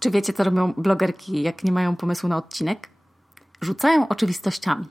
Czy wiecie, co robią blogerki, jak nie mają pomysłu na odcinek? Rzucają oczywistościami.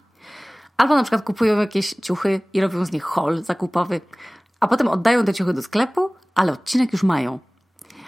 Albo na przykład kupują jakieś ciuchy i robią z nich haul zakupowy, a potem oddają te ciuchy do sklepu, ale odcinek już mają.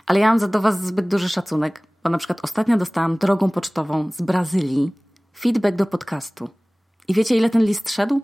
Ale ja mam do Was zbyt duży szacunek, bo na przykład ostatnio dostałam drogą pocztową z Brazylii feedback do podcastu. I wiecie, ile ten list szedł?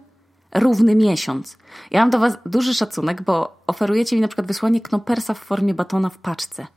Równy miesiąc. Ja mam do Was duży szacunek, bo oferujecie mi na przykład wysłanie knopersa w formie batona w paczce.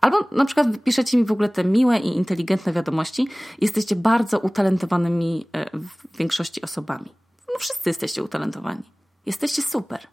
Albo na przykład piszecie mi w ogóle te miłe i inteligentne wiadomości. Jesteście bardzo utalentowanymi e, w większości osobami. No wszyscy jesteście utalentowani. Jesteście super.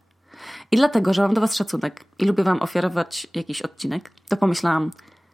I dlatego, że mam do Was szacunek i lubię Wam ofiarować jakiś odcinek, to pomyślałam,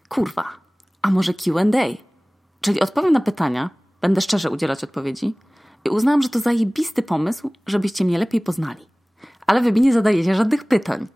kurwa, a może QA? Czyli odpowiem na pytania, będę szczerze udzielać odpowiedzi i uznałam, że to zajebisty pomysł, żebyście mnie lepiej poznali. Ale Wy mi nie zadajecie żadnych pytań.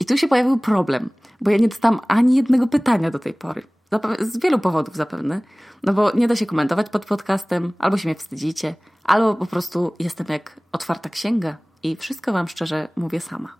I tu się pojawił problem, bo ja nie dostałam ani jednego pytania do tej pory. Z wielu powodów zapewne. No bo nie da się komentować pod podcastem, albo się mnie wstydzicie, albo po prostu jestem jak otwarta księga i wszystko Wam szczerze mówię sama.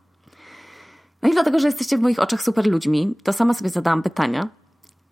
No i dlatego, że jesteście w moich oczach super ludźmi, to sama sobie zadałam pytania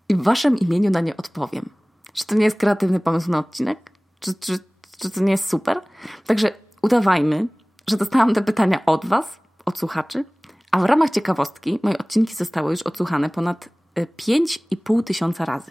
i w Waszym imieniu na nie odpowiem. Czy to nie jest kreatywny pomysł na odcinek? Czy, czy, czy to nie jest super? Także udawajmy, że dostałam te pytania od Was, od słuchaczy, a w ramach ciekawostki moje odcinki zostały już odsłuchane ponad 5,5 y, tysiąca razy.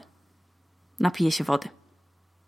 Napiję się wody.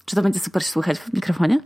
Czy to będzie super słychać w mikrofonie?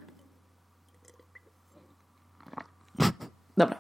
Dobra.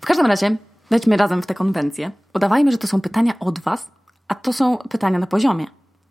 W każdym razie wejdźmy razem w tę konwencję. Udawajmy, że to są pytania od Was, a to są pytania na poziomie.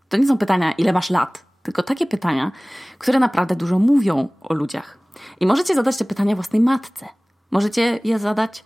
To nie są pytania, ile masz lat, tylko takie pytania, które naprawdę dużo mówią o ludziach. I możecie zadać te pytania własnej matce. Możecie je zadać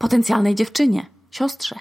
potencjalnej dziewczynie, siostrze.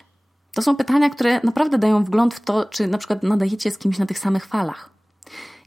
To są pytania, które naprawdę dają wgląd w to, czy na przykład nadajecie z kimś na tych samych falach.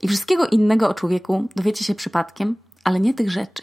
I wszystkiego innego o człowieku dowiecie się przypadkiem, ale nie tych rzeczy.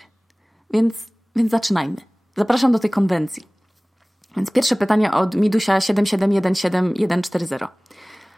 Więc, więc zaczynajmy. Zapraszam do tej konwencji. Więc pierwsze pytanie od Midusia 77174140.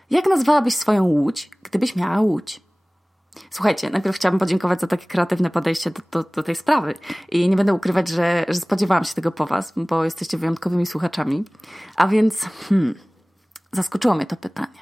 Jak nazwałabyś swoją łódź, gdybyś miała łódź? Słuchajcie, najpierw chciałabym podziękować za takie kreatywne podejście do, do, do tej sprawy. I nie będę ukrywać, że, że, spodziewałam się tego po Was, bo jesteście wyjątkowymi słuchaczami. A więc, hmm, zaskoczyło mnie to pytanie.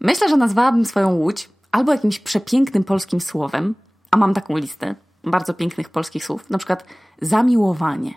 Myślę, że nazwałabym swoją łódź albo jakimś przepięknym polskim słowem, a mam taką listę bardzo pięknych polskich słów, na przykład zamiłowanie,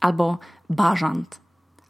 albo bażant,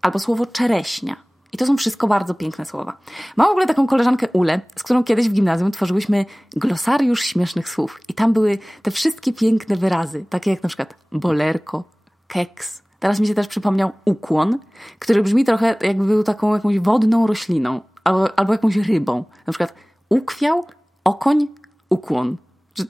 albo słowo czereśnia, i to są wszystko bardzo piękne słowa. Mam w ogóle taką koleżankę Ulę, z którą kiedyś w gimnazjum tworzyłyśmy glosariusz śmiesznych słów. I tam były te wszystkie piękne wyrazy, takie jak na przykład bolerko, keks. Teraz mi się też przypomniał ukłon, który brzmi trochę jakby był taką jakąś wodną rośliną albo, albo jakąś rybą. Na przykład ukwiał, okoń, ukłon.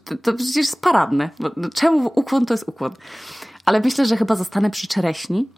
To, to przecież jest paradne. Czemu ukłon to jest ukłon? Ale myślę, że chyba zostanę przy czereśni,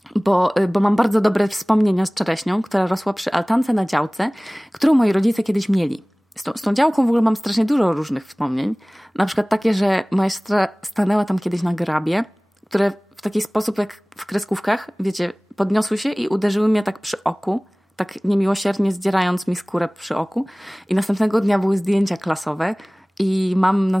bo, y, bo mam bardzo dobre wspomnienia z czereśnią, która rosła przy altance na działce, którą moi rodzice kiedyś mieli. Z tą, z tą działką w ogóle mam strasznie dużo różnych wspomnień. Na przykład takie, że moja siostra stanęła tam kiedyś na grabie, które w taki sposób jak w kreskówkach, wiecie, podniosły się i uderzyły mnie tak przy oku, tak niemiłosiernie zdzierając mi skórę przy oku. I następnego dnia były zdjęcia klasowe i mam na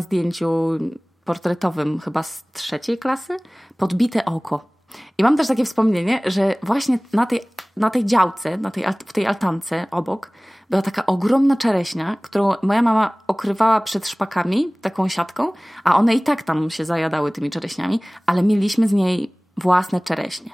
zdjęciu portretowym chyba z trzeciej klasy podbite oko i mam też takie wspomnienie, że właśnie na tej, na tej działce, na tej, w tej altance obok, była taka ogromna czereśnia, którą moja mama okrywała przed szpakami, taką siatką, a one i tak tam się zajadały tymi czereśniami, ale mieliśmy z niej własne czereśnie.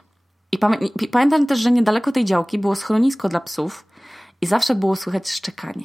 I, pamię i pamiętam też, że niedaleko tej działki było schronisko dla psów i zawsze było słychać szczekanie.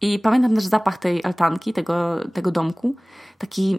I pamiętam też zapach tej altanki, tego, tego domku, taki,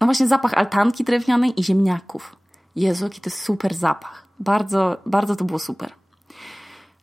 no właśnie zapach altanki drewnianej i ziemniaków. Jezu, jaki to jest super zapach. Bardzo, bardzo to było super.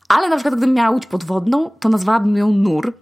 Ale na przykład gdybym miała łódź podwodną, to nazwałabym ją nur,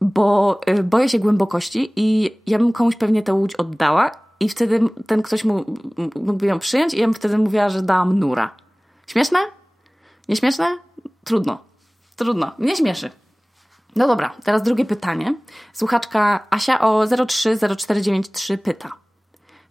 bo y, boję się głębokości i ja bym komuś pewnie tę łódź oddała i wtedy ten ktoś mógłby ją przyjąć i ja bym wtedy mówiła, że dałam nura. Śmieszne? Nieśmieszne? Trudno. Trudno. Nie śmieszy. No dobra, teraz drugie pytanie. Słuchaczka Asia o 030493 pyta.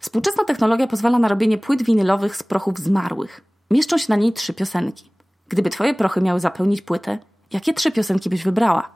Współczesna technologia pozwala na robienie płyt winylowych z prochów zmarłych. Mieszczą się na niej trzy piosenki. Gdyby twoje prochy miały zapełnić płytę, jakie trzy piosenki byś wybrała?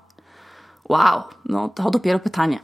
Wow, no to dopiero pytanie.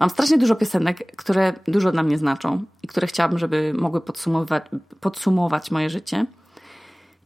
Mam strasznie dużo piosenek, które dużo dla mnie znaczą i które chciałabym, żeby mogły podsumować, podsumować moje życie.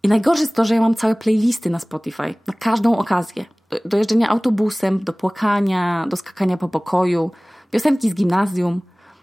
I najgorsze jest to, że ja mam całe playlisty na Spotify, na każdą okazję. Do, do jeżdżenia autobusem, do płakania, do skakania po pokoju, piosenki z gimnazjum.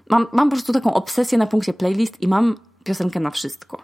Mam, mam po prostu taką obsesję na punkcie playlist i mam piosenkę na wszystko.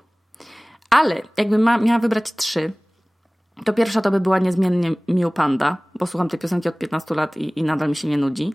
Ale jakbym ma, miała wybrać trzy, to pierwsza to by była niezmiennie Miu Panda, bo słucham tej piosenki od 15 lat i, i nadal mi się nie nudzi.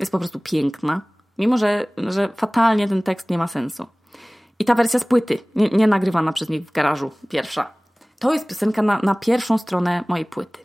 Jest po prostu piękna, mimo że, że fatalnie ten tekst nie ma sensu. I ta wersja z płyty, nie, nie nagrywana przez nich w garażu, pierwsza. To jest piosenka na, na pierwszą stronę mojej płyty.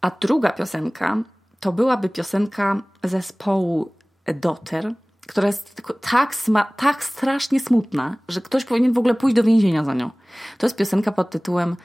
A druga piosenka to byłaby piosenka zespołu Dotter, która jest tak, tak strasznie smutna, że ktoś powinien w ogóle pójść do więzienia za nią. To jest piosenka pod tytułem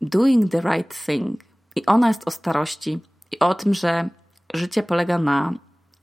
Doing the Right Thing. I ona jest o starości i o tym, że życie polega na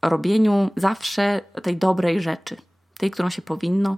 robieniu zawsze tej dobrej rzeczy, tej, którą się powinno.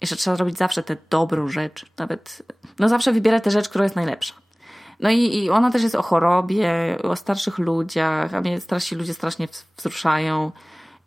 I że trzeba robić zawsze tę dobrą rzecz, nawet, no zawsze wybierać tę rzecz, która jest najlepsza. No i, i ona też jest o chorobie, o starszych ludziach, a mnie starsi ludzie strasznie wzruszają.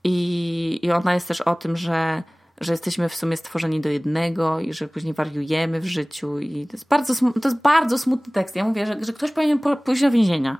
I, I ona jest też o tym, że, że jesteśmy w sumie stworzeni do jednego i że później wariujemy w życiu. I to jest bardzo, to jest bardzo smutny tekst. Ja mówię, że, że ktoś powinien pójść do więzienia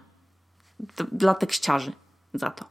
dla tekściarzy za to.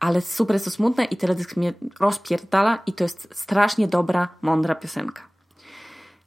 Ale super jest to smutne i teledysk mnie rozpierdala i to jest strasznie dobra, mądra piosenka.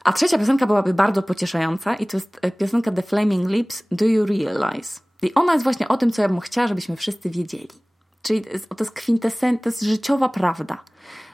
A trzecia piosenka byłaby bardzo pocieszająca i to jest e, piosenka The Flaming Lips Do You Realize? I ona jest właśnie o tym, co ja bym chciała, żebyśmy wszyscy wiedzieli. Czyli to jest kwintesencja, to jest życiowa prawda.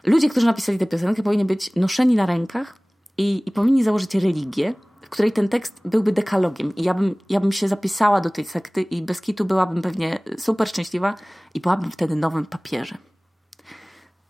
Ludzie, którzy napisali tę piosenkę, powinni być noszeni na rękach i, i powinni założyć religię, w której ten tekst byłby dekalogiem. I ja bym, ja bym się zapisała do tej sekty i bez kitu byłabym pewnie super szczęśliwa i byłabym wtedy nowym papieżem.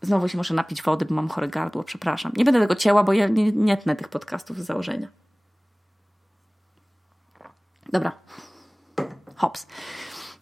Znowu się muszę napić wody, bo mam chore gardło, przepraszam. Nie będę tego cięła, bo ja nie, nie tnę tych podcastów z założenia. Dobra. Hops.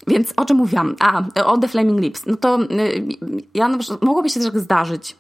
Więc o czym mówiłam? A, o The Flaming Lips. No to y, ja, mogłoby się też zdarzyć,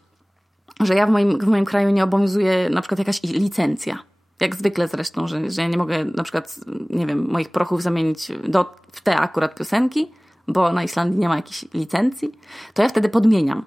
że ja w moim, w moim kraju nie obowiązuje na przykład jakaś licencja. Jak zwykle zresztą, że, że ja nie mogę na przykład, nie wiem, moich prochów zamienić do, w te akurat piosenki, bo na Islandii nie ma jakiejś licencji, to ja wtedy podmieniam.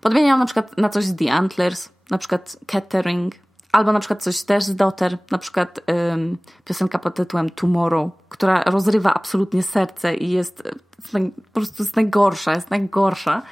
Podmieniam na przykład na coś z The Antlers, na przykład Catering, albo na przykład coś też z Dotter, na przykład ym, piosenka pod tytułem Tomorrow, która rozrywa absolutnie serce i jest, jest po prostu jest najgorsza, jest najgorsza.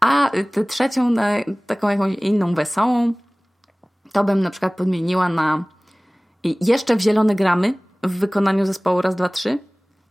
A tę trzecią, taką jakąś inną wesołą, to bym na przykład podmieniła na jeszcze w zielone gramy w wykonaniu zespołu raz, dwa, trzy.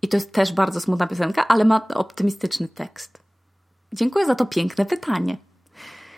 I to jest też bardzo smutna piosenka, ale ma optymistyczny tekst. Dziękuję za to piękne pytanie.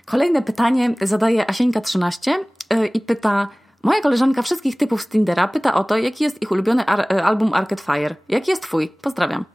Kolejne pytanie zadaje Asieńka13 y, i pyta: Moja koleżanka wszystkich typów z Tindera pyta o to, jaki jest ich ulubiony y, album Arcade Fire. Jaki jest twój? Pozdrawiam.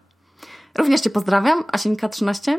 Również Cię pozdrawiam, Asieńka13.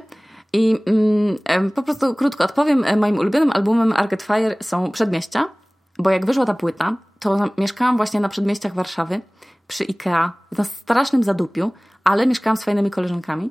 I mm, po prostu krótko odpowiem. Moim ulubionym albumem Arcade Fire są Przedmieścia, bo jak wyszła ta płyta, to mieszkałam właśnie na przedmieściach Warszawy przy IKEA, na strasznym zadupiu, ale mieszkałam z fajnymi koleżankami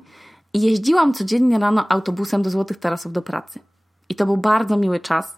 i jeździłam codziennie rano autobusem do Złotych Tarasów do pracy. I to był bardzo miły czas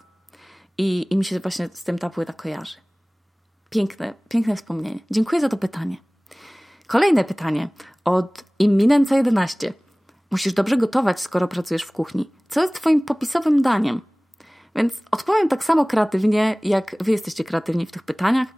i, i mi się właśnie z tym ta płyta kojarzy. Piękne, piękne wspomnienie. Dziękuję za to pytanie. Kolejne pytanie od Imminenca 11. Musisz dobrze gotować, skoro pracujesz w kuchni. Co jest Twoim popisowym daniem? Więc odpowiem tak samo kreatywnie, jak Wy jesteście kreatywni w tych pytaniach.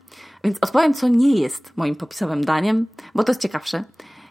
Więc odpowiem, co nie jest moim popisowym daniem, bo to jest ciekawsze.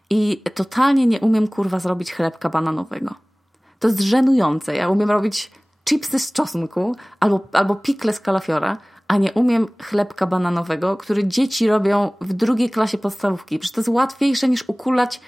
I totalnie nie umiem kurwa zrobić chlebka bananowego. To jest żenujące. Ja umiem robić chipsy z czosnku albo, albo pikle z kalafiora, a nie umiem chlebka bananowego, który dzieci robią w drugiej klasie podstawówki. Przecież to jest łatwiejsze niż ukulać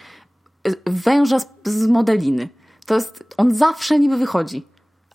y, węża z, z modeliny. To jest, on zawsze niby wychodzi.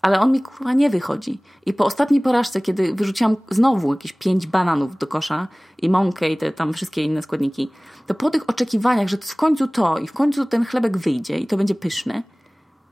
Ale on mi kurwa nie wychodzi. I po ostatniej porażce, kiedy wyrzuciłam znowu jakieś pięć bananów do kosza i mąkę i te tam wszystkie inne składniki, to po tych oczekiwaniach, że w końcu to i w końcu ten chlebek wyjdzie i to będzie pyszne,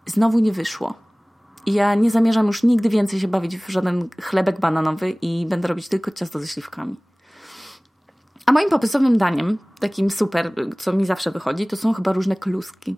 znowu nie wyszło. Ja nie zamierzam już nigdy więcej się bawić w żaden chlebek bananowy i będę robić tylko ciasto ze śliwkami. A moim popisowym daniem, takim super, co mi zawsze wychodzi, to są chyba różne kluski.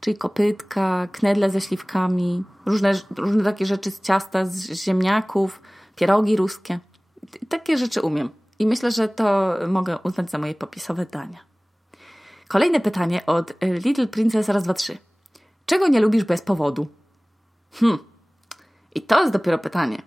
Czyli kopytka, knedle ze śliwkami, różne, różne takie rzeczy z ciasta, z ziemniaków, pierogi ruskie. Takie rzeczy umiem. I myślę, że to mogę uznać za moje popisowe dania. Kolejne pytanie od Little Princess raz, dwa, trzy. Czego nie lubisz bez powodu? Hmm. I to jest dopiero pytanie.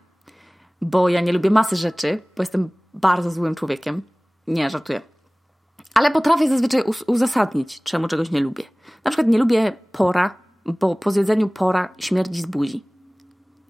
Bo ja nie lubię masy rzeczy, bo jestem bardzo złym człowiekiem. Nie, żartuję. Ale potrafię zazwyczaj uzasadnić, czemu czegoś nie lubię. Na przykład nie lubię pora, bo po zjedzeniu pora śmierdzi z buzi.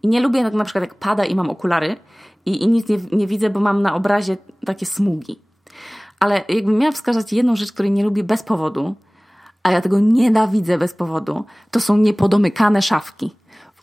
I nie lubię na przykład jak pada i mam okulary i, i nic nie, nie widzę, bo mam na obrazie takie smugi. Ale jakbym miała wskazać jedną rzecz, której nie lubię bez powodu, a ja tego nienawidzę bez powodu, to są niepodomykane szafki.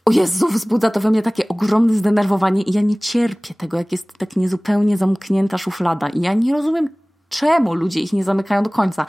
O Jezu, wzbudza to we mnie takie ogromne zdenerwowanie i ja nie cierpię tego, jak jest tak niezupełnie zamknięta szuflada. I ja nie rozumiem, czemu ludzie ich nie zamykają do końca.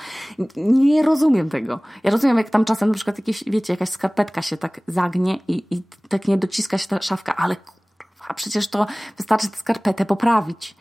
Nie rozumiem tego. Ja rozumiem, jak tam czasem na przykład jakieś, wiecie, jakaś skarpetka się tak zagnie i, i tak nie dociska się ta szafka, ale kurwa, przecież to wystarczy tę skarpetę poprawić.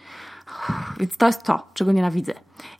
Więc to jest to, czego nienawidzę.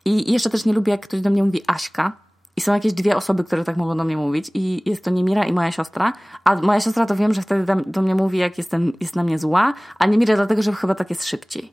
I jeszcze też nie lubię, jak ktoś do mnie mówi Aśka. I są jakieś dwie osoby, które tak mogą do mnie mówić. I jest to Niemira i moja siostra. A moja siostra to wiem, że wtedy do mnie mówi, jak jestem, jest na mnie zła, a Niemira dlatego, że chyba tak jest szybciej.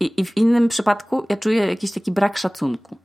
I, I w innym przypadku ja czuję jakiś taki brak szacunku.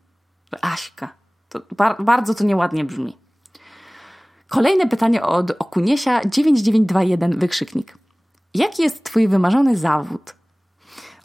Aśka. To bar bardzo to nieładnie brzmi. Kolejne pytanie od Okuniesia 9921 wykrzyknik. Jaki jest twój wymarzony zawód?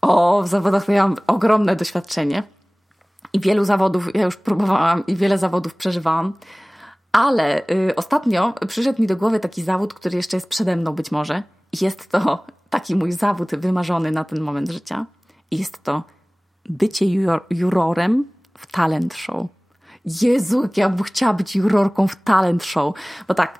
O, w zawodach miałam ogromne doświadczenie. I wielu zawodów, ja już próbowałam i wiele zawodów przeżywałam. Ale y, ostatnio przyszedł mi do głowy taki zawód, który jeszcze jest przede mną być może. I jest to taki mój zawód wymarzony na ten moment życia. Jest to bycie juror, jurorem w talent show. Jezu, jak ja bym chciała być jurorką w talent show. Bo tak,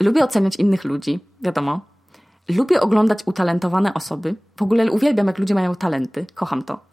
lubię oceniać innych ludzi, wiadomo. Lubię oglądać utalentowane osoby. W ogóle uwielbiam, jak ludzie mają talenty. Kocham to.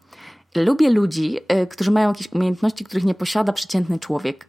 Lubię ludzi, y, którzy mają jakieś umiejętności, których nie posiada przeciętny człowiek.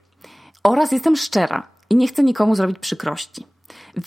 Oraz jestem szczera i nie chcę nikomu zrobić przykrości.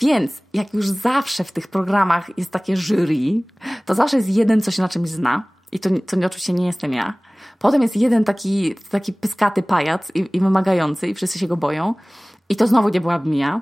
Więc jak już zawsze w tych programach jest takie jury, to zawsze jest jeden, co się na czymś zna i to, to oczywiście nie jestem ja. Potem jest jeden taki, taki pyskaty pajac i, i wymagający i wszyscy się go boją. I to znowu nie byłabym ja.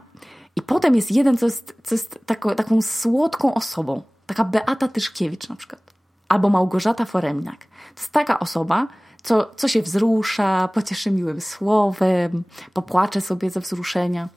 I potem jest jeden, co jest, co jest taką, taką słodką osobą. Taka Beata Tyszkiewicz na przykład. Albo Małgorzata Foremniak. To jest taka osoba, co, co się wzrusza, pocieszy miłym słowem, popłacze sobie ze wzruszenia.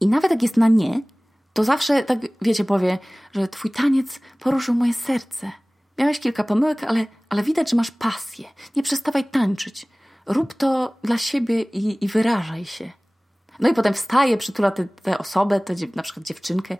I nawet jak jest na nie, to zawsze tak, wiecie, powie, że twój taniec poruszył moje serce – Miałeś kilka pomyłek, ale, ale widać, że masz pasję. Nie przestawaj tańczyć. Rób to dla siebie i, i wyrażaj się. No i potem wstaje, przytula tę osobę, tę na przykład dziewczynkę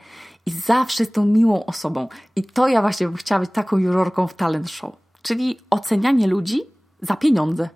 i zawsze jest tą miłą osobą. I to ja właśnie bym chciała być taką jurorką w talent show. Czyli ocenianie ludzi za pieniądze.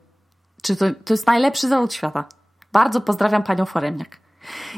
Czy to, to jest najlepszy zawód świata. Bardzo pozdrawiam panią Foremniak.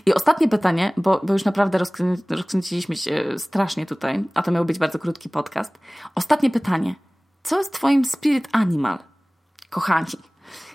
I ostatnie pytanie, bo, bo już naprawdę rozkrę, rozkręciliśmy się strasznie tutaj, a to miał być bardzo krótki podcast. Ostatnie pytanie. Co jest Twoim spirit animal? Kochani,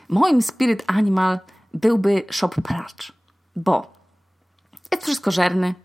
moim spirit animal byłby shop pracz, bo jest wszystko żerny,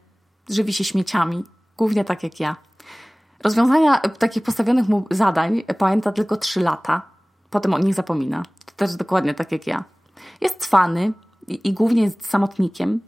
żywi się śmieciami, głównie tak jak ja. Rozwiązania takich postawionych mu zadań pamięta tylko 3 lata, potem o nich zapomina. To też dokładnie tak jak ja. Jest cwany, i, i głównie jest samotnikiem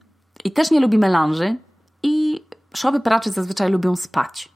i też nie lubi melanży i szopy pracze zazwyczaj lubią spać.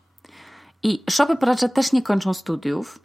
I szopy pracze też nie kończą studiów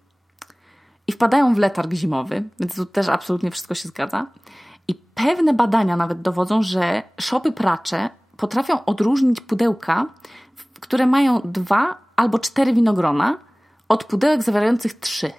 i wpadają w letarg zimowy, więc tu też absolutnie wszystko się zgadza. I pewne badania nawet dowodzą, że szopy pracze potrafią odróżnić pudełka, które mają dwa albo cztery winogrona, od pudełek zawierających trzy.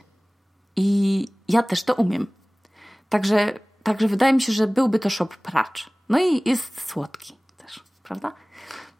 I ja też to umiem. Także Także wydaje mi się, że byłby to shop pracz. No i jest słodki też, prawda?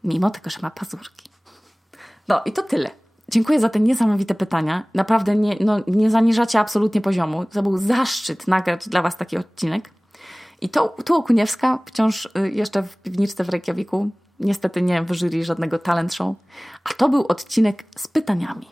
Mimo tego, że ma pazurki. No i to tyle. Dziękuję za te niesamowite pytania. Naprawdę nie, no, nie zaniżacie absolutnie poziomu. To był zaszczyt nagrać dla Was taki odcinek. I to, tu Okuniewska wciąż y, jeszcze w piwniczce w Reykjaviku. Niestety nie w jury żadnego talent show. A to był odcinek z pytaniami.